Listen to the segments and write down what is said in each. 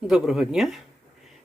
Доброго дня!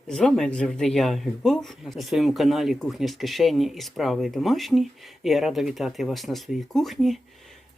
З вами, як завжди, я Любов на своєму каналі Кухня з кишені і справи домашні. Я рада вітати вас на своїй кухні.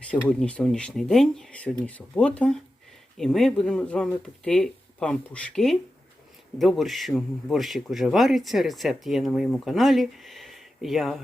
Сьогодні сонячний день, сьогодні субота. І ми будемо з вами пекти пампушки до борщу. Борщик уже вариться, рецепт є на моєму каналі. Я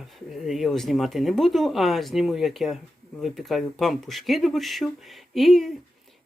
його знімати не буду, а зніму, як я випікаю пампушки до борщу. І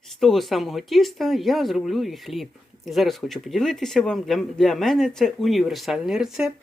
з того самого тіста я зроблю і хліб. І зараз хочу поділитися вам. Для, для мене це універсальний рецепт,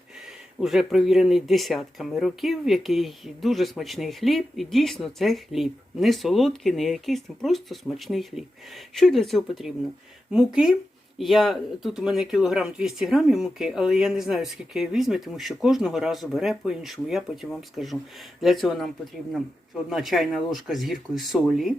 уже провірений десятками років, який дуже смачний хліб. І дійсно це хліб. Не солодкий, не якийсь, там просто смачний хліб. Що для цього потрібно? Муки. Я, Тут у мене кілограм 200 грамів муки, але я не знаю, скільки я візьму, тому що кожного разу бере по-іншому. Я потім вам скажу. Для цього нам потрібна одна чайна ложка з гіркою солі,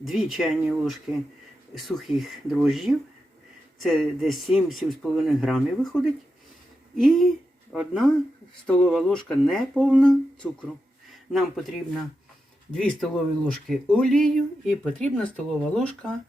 дві чайні ложки сухих дрожжів, це десь 7-7,5 грамів виходить. І одна столова ложка неповна цукру. Нам потрібно 2 столові ложки олію і потрібна столова ложка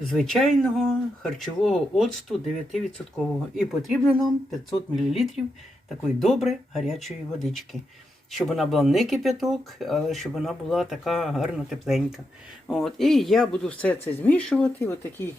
звичайного харчового оцту 9%. І потрібно нам 500 мл такої добре гарячої водички. Щоб вона була не кип'яток, але щоб вона була така гарно тепленька. От. І я буду все це змішувати в такій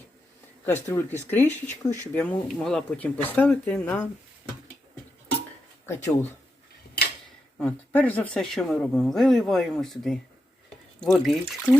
каструльки з кришечкою, щоб я могла потім поставити на котел. От. Перш за все, що ми робимо? Виливаємо сюди водичку.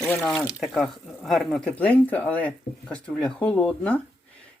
Вона така гарно тепленька, але каструля холодна.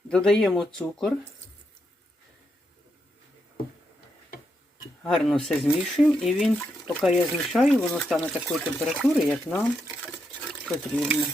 Додаємо цукор. Гарно все змішуємо. І він, поки я змішаю, воно стане такої температури, як нам потрібно.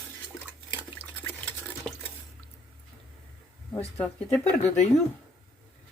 Ось так. І тепер додаю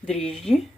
дріжджі.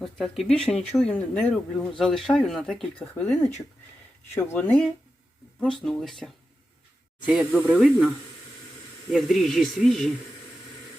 Ось так. І більше нічого не роблю. Залишаю на декілька хвилиночок, щоб вони проснулися. Це як добре видно, як дріжджі свіжі.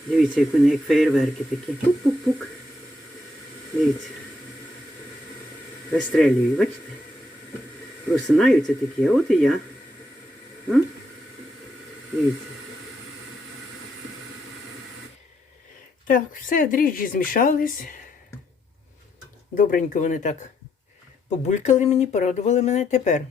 Дивіться, як вони, як феєрверки такі. Пук-пук-пук. Дивіться. Вистрелюю, бачите? Просинаються такі, а от і я. А? Дивіться. Так, все, дріжджі змішались. Добренько вони так побулькали мені, порадували мене. Тепер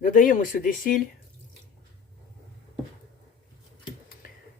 додаємо сюди сіль.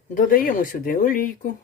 Додаємо сюди олійку.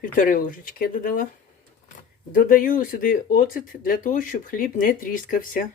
Півтори ложечки я додала. Додаю сюди оцет для того, щоб хліб не тріскався.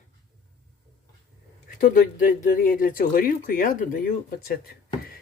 Хто до- до- додає для цього горілку, я додаю оцет.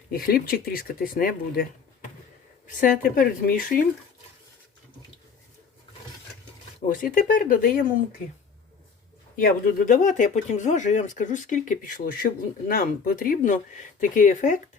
І хлібчик тріскатись не буде. Все, тепер змішуємо. Ось, і тепер додаємо муки. Я буду додавати, я потім зважу, я вам скажу, скільки пішло. Щоб нам потрібно такий ефект,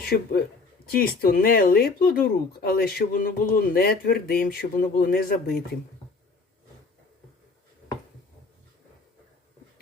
щоб тісто не липло до рук, але щоб воно було не твердим, щоб воно було не забитим.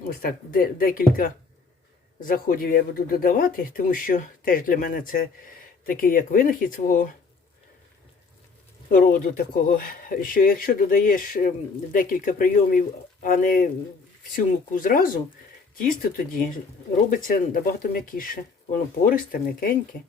Ось так, де, декілька заходів я буду додавати, тому що теж для мене це такий як винахід свого роду такого, що якщо додаєш ем, декілька прийомів, а не всю муку зразу, тісто тоді робиться набагато м'якіше. Воно пористе, м'якеньке.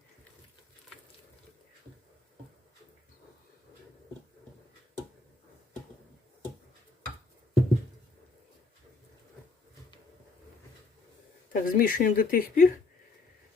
Так, змішуємо до тих пір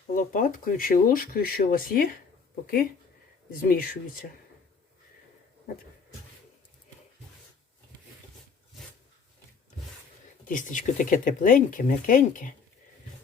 лопаткою чи ложкою, що у вас є, поки змішується. Тістечко таке тепленьке, м'якеньке,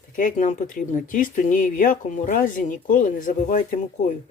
таке, як нам потрібно. Тісто ні в якому разі ніколи не забивайте мукою.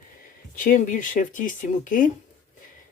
Чим більше в тісті муки,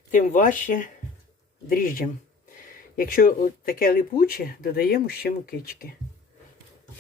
тим важче дріжджям. Якщо от таке липуче, додаємо ще мукички.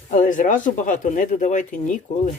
Але зразу багато не додавайте ніколи.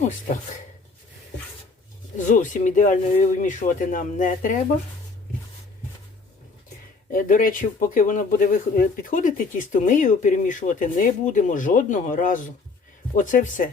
Ось так. Зовсім ідеально вимішувати нам не треба. Е, До речі, поки воно буде е, підходити тісто, ми його перемішувати не будемо жодного разу. Оце все.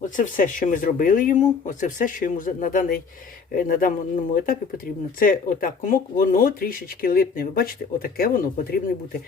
Оце все, що ми зробили йому, оце все, що йому на, даний, е, на даному етапі потрібно. Це отак комок, воно трішечки липне. Ви бачите, отаке воно потрібно бути.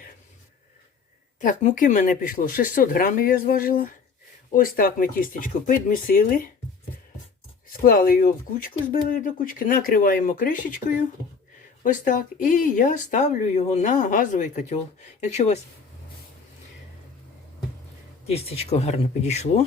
Так, муки в мене пішло 600 грамів, я зважила. Ось так ми тістечко підмісили. Склали його в кучку, збили до кучки, накриваємо кришечкою. Ось так. І я ставлю його на газовий котел. Якщо у вас тістечко гарно підійшло,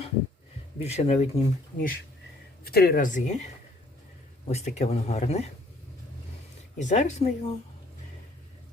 більше навіть ніж в три рази. Ось таке воно гарне. І зараз ми його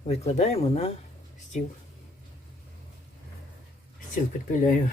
викладаємо на стіл. Стіл підпиляю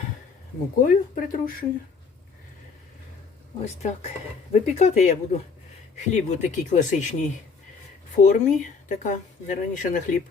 мукою, притрушую. Ось так. Випікати я буду хліб у такій класичній формі. Така раніше на хліб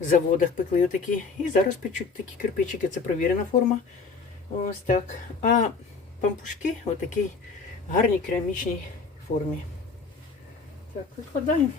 в заводах пекли отакі. І зараз печуть такі кирпичики, це провірена форма. Ось так. А пампушки у такій гарній керамічній формі. Так, викладаємо.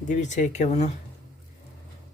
Дивіться, яке воно,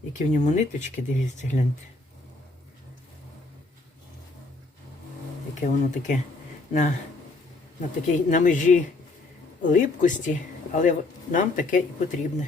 які в ньому ниточки, дивіться, гляньте. Яке воно таке на, на, такій, на межі липкості, але нам таке і потрібне.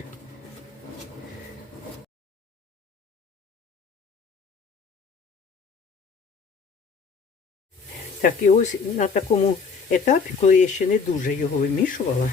Так, і ось на такому етапі, коли я ще не дуже його вимішувала,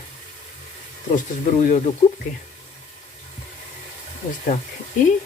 просто зберу його до кубки. Ось так. І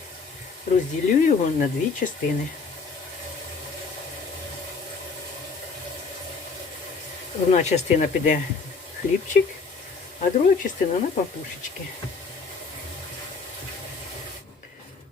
розділю його на дві частини. Одна частина піде хлібчик, а друга частина на папушечки.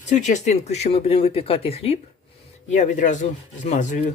Цю частинку, що ми будемо випікати хліб, я відразу змазую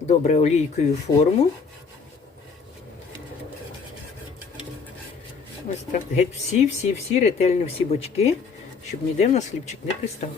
добре олійкою форму. Ось так. Геть всі, всі, всі ретельно всі бочки, щоб ніде в нас хлібчик не пристав.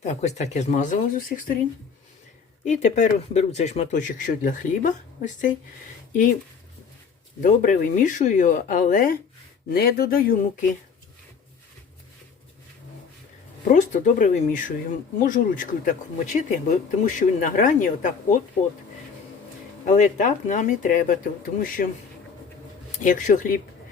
Так, ось так я змазала з усіх сторін. І тепер беру цей шматочок, що для хліба, ось цей, і добре вимішую його, але не додаю муки. Просто добре вимішую. Можу ручкою так вмочити, бо, тому що він на грані отак от-от. Але так нам і треба, тому що якщо хліб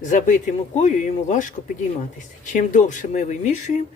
забитий мукою, йому важко підійматися. Чим довше ми вимішуємо,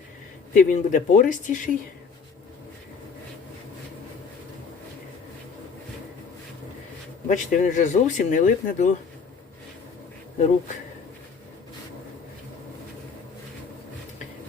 тим він буде пористіший. Бачите, він вже зовсім не липне до рук.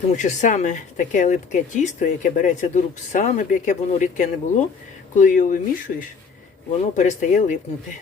Тому що саме таке липке тісто, яке береться до рук, саме б яке б воно рідке не було, коли його вимішуєш, воно перестає липнути.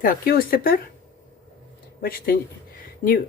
Так, і ось тепер, бачите,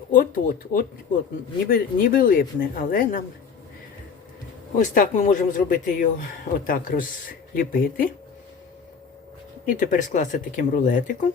от-от, от, от, ніби, ніби липне, але нам ось так ми можемо зробити його отак розліпити. І тепер скласти таким рулетиком,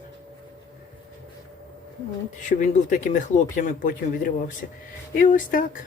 от, щоб він був такими хлоп'ями, потім відривався. І ось так.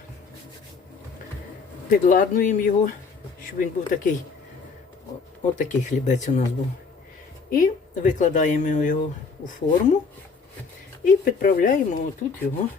Підладнуємо його, щоб він був такий, от, от такий хлібець у нас був. І викладаємо його у форму і підправляємо отут його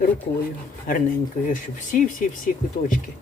рукою гарненькою, щоб всі-всі-всі куточки,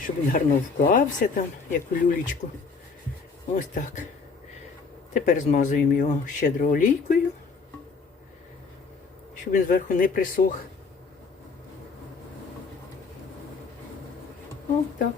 щоб він гарно вклався там, як у люлічку. Ось так. Тепер змазуємо його щедро олійкою, щоб він зверху не присох. Ось так.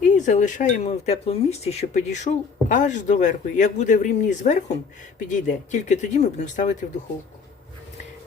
І залишаємо в теплому місці, щоб підійшов аж до верху. Як буде в рівні з верхом, підійде, тільки тоді ми будемо ставити в духовку.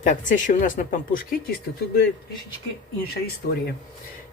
Так, це що у нас на пампушки тісто, тут буде трішечки інша історія.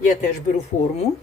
Я теж беру форму,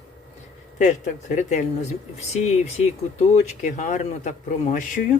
теж так ретельно, всі, всі куточки гарно так промащую.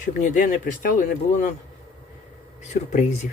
Щоб ніде не пристало і не було нам сюрпризів.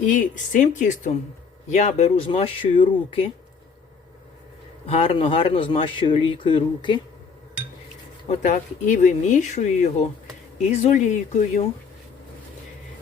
І з цим тістом я беру, змащую руки. Гарно, гарно змащую олійкою руки. Отак. І вимішую його із олійкою.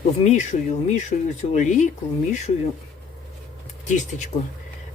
Вмішую, вмішую цю олійку, вмішую тістечко.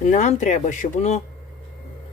Нам треба, щоб воно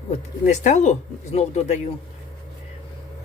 от не стало, знов додаю.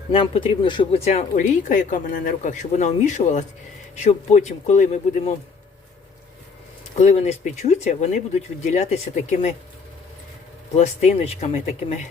Нам потрібно, щоб оця олійка, яка в мене на руках, щоб вона вмішувалась, щоб потім, коли ми будемо, коли вони спечуться, вони будуть відділятися такими пластиночками, такими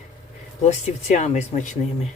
пластівцями смачними.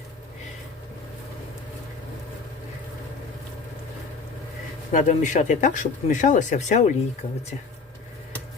Треба вмішати так, щоб вмішалася вся олійка. Оця,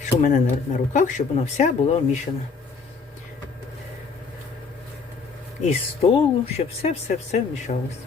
що в мене на, руках, щоб вона вся була вмішана. І з столу, щоб все-все-все вмішалося.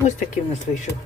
Ось такий в нас вийшов.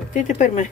От, і тепер ми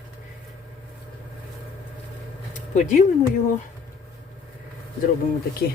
поділимо його, зробимо такі.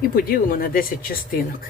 І поділимо на 10 частинок.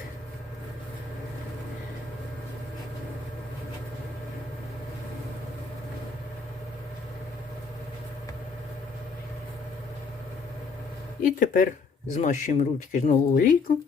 І тепер змащуємо ручки знову олійку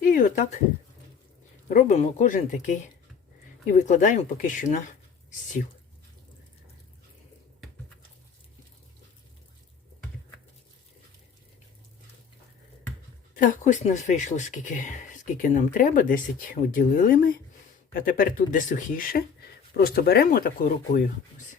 і отак робимо кожен такий і викладаємо поки що на стіл. Так, ось у нас вийшло скільки, скільки нам треба, 10 відділили ми. А тепер тут, де сухіше, просто беремо таку рукою. Ось.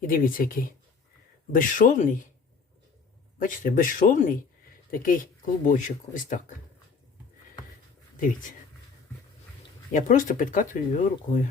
І дивіться, який безшовний. Бачите, безшовний такий клубочок. Ось так. Дивіться. Я просто підкатую його рукою.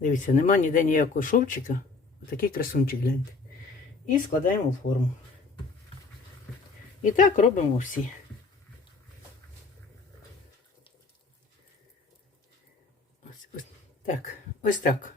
Дивіться, нема ніде ніякого шовчика. Отакий красунчик гляньте. І складаємо форму. І так робимо всі. Ось, ось так, ось так.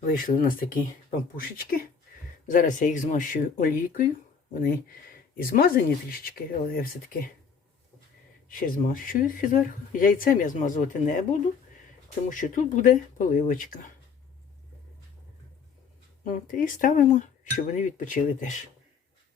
Вийшли у нас такі пампушечки. Зараз я їх змащую олійкою. Вони і змазані трішечки, але я все-таки ще змащую їх зверху. Яйцем я змазувати не буду, тому що тут буде поливочка. От, і ставимо, щоб вони відпочили теж.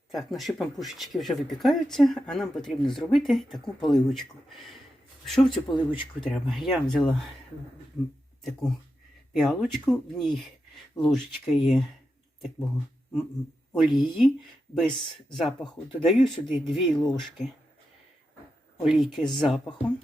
Так, наші пампушечки вже випікаються, а нам потрібно зробити таку поливочку. Що в цю поливочку треба? Я взяла таку піалочку, в ній ложечка є такого олії без запаху. Додаю сюди дві ложки олійки з запахом,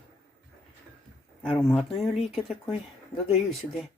ароматної олійки такої. Додаю сюди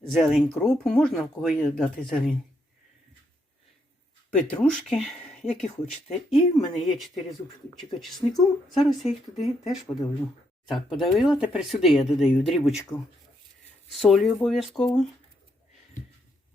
зелень кропу, можна в кого є додати зелень петрушки, які хочете. І в мене є 4 зубчика чеснику. Зараз я їх туди теж подавлю. Так, подавила. Тепер сюди я додаю дрібочку солі обов'язково.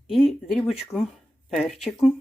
І дрібочку перчику.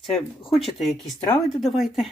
Це хочете якісь трави додавайте.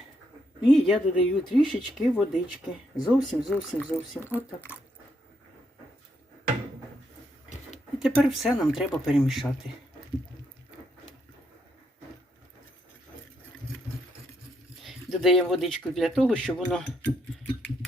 І я додаю трішечки водички. Зовсім, зовсім, зовсім. Отак. І тепер все нам треба перемішати. Додаємо водичку для того, щоб воно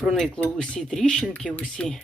проникло в усі тріщинки, в усі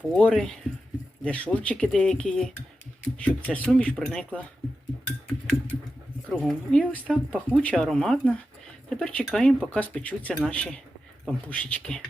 пори, де шовчики деякі є, щоб ця суміш проникла кругом. І ось так пахуча, ароматна. Тепер чекаємо, поки спечуться наші пампушечки.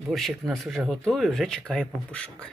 Борщик у нас вже готовий, вже чекає пампушок.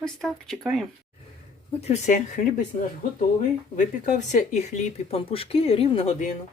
Ось так, чекаємо. От і все. Хлібець наш готовий. Випікався і хліб, і пампушки рівно годину.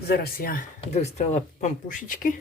Зараз я достала пампушечки.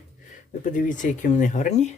Ви подивіться, які вони гарні,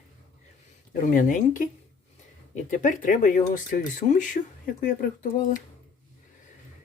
рум'яненькі. І тепер треба його з цією сумішю, яку я приготувала.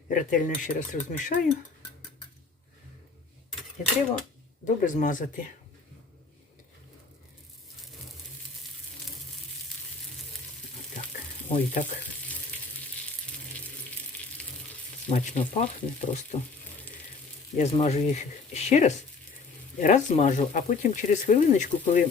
Ретельно ще раз розмішаю. І треба добре змазати. Так, ой, так смачно пахне просто. Я змажу їх ще раз, раз змажу, а потім через хвилиночку, коли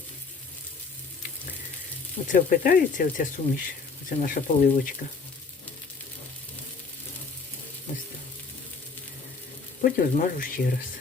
оце впитається, оця суміш, оця наша поливочка. Ось так. Потім змажу ще раз.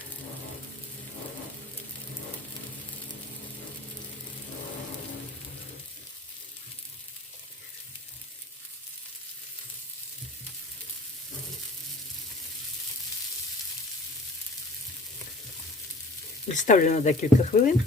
Відставлю на декілька хвилин.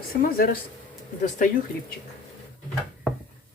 А сама зараз достаю хлібчик.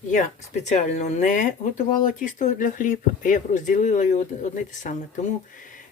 Я спеціально не готувала тісто для хліб, я розділила його одне те саме. Тому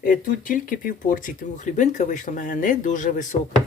е, тут тільки пів порції, тому хлібинка вийшла в мене не дуже висока.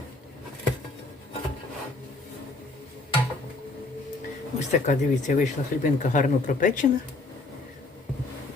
Ось така, дивіться, вийшла хлібинка гарно пропечена.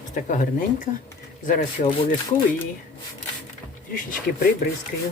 Ось така гарненька. Зараз я обов'язково її трішечки прибризкаю.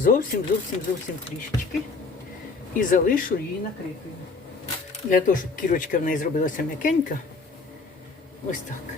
Зовсім, зовсім, зовсім трішечки. І залишу її накритою. Для того, щоб кірочка в неї зробилася м'якенька. Ось так.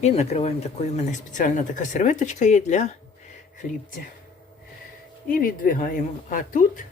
І накриваємо такою. У мене спеціальна така серветочка є для хлібця. І віддвигаємо. А тут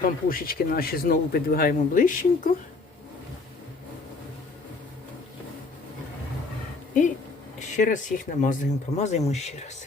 пампушечки наші знову підвигаємо ближченько. І ще раз їх намазуємо, промазуємо ще раз.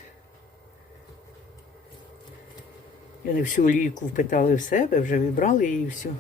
І вони всю олійку впитали в себе, вже вибрали її всю.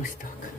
Ось так.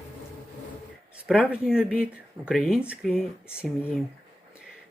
Справжній обід української сім'ї.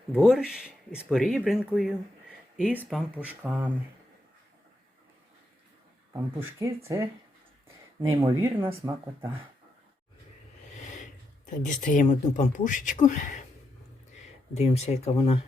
Борщ із порібринкою і з пампушками. Пампушки це неймовірна смакота. Так, дістаємо одну пампушечку. Дивимося, яка вона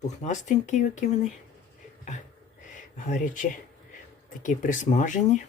пухнастенькі, які вони. А, гарячі, такі присмажені.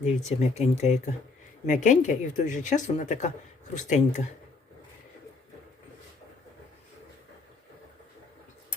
Дивіться, м'якенька яка. М'якенька і в той же час вона така хрустенька.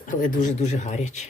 Але дуже-дуже гаряче.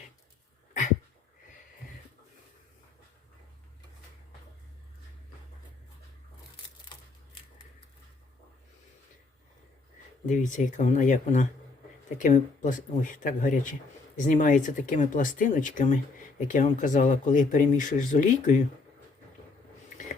Дивіться, яка вона, як вона такими пласт... Ой, так гаряче. Знімається такими пластиночками, як я вам казала, коли перемішуєш з олійкою.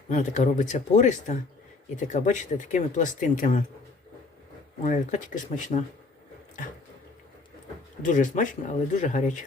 Вона така робиться пориста і така, бачите, такими пластинками. Ой, яка тільки смачна. Дуже смачна, але дуже гаряча.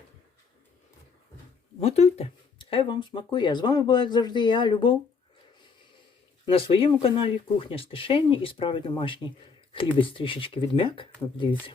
Готуйте. Хай вам смакує. А з вами була, як завжди, я, Любов. На своєму каналі Кухня з кишені і справи домашні. Хлібець трішечки відм'як. Подивіться.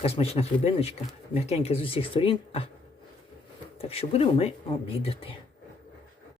Така смачна хлібиночка. М'якенька з усіх сторін. А. Так що будемо ми обідати.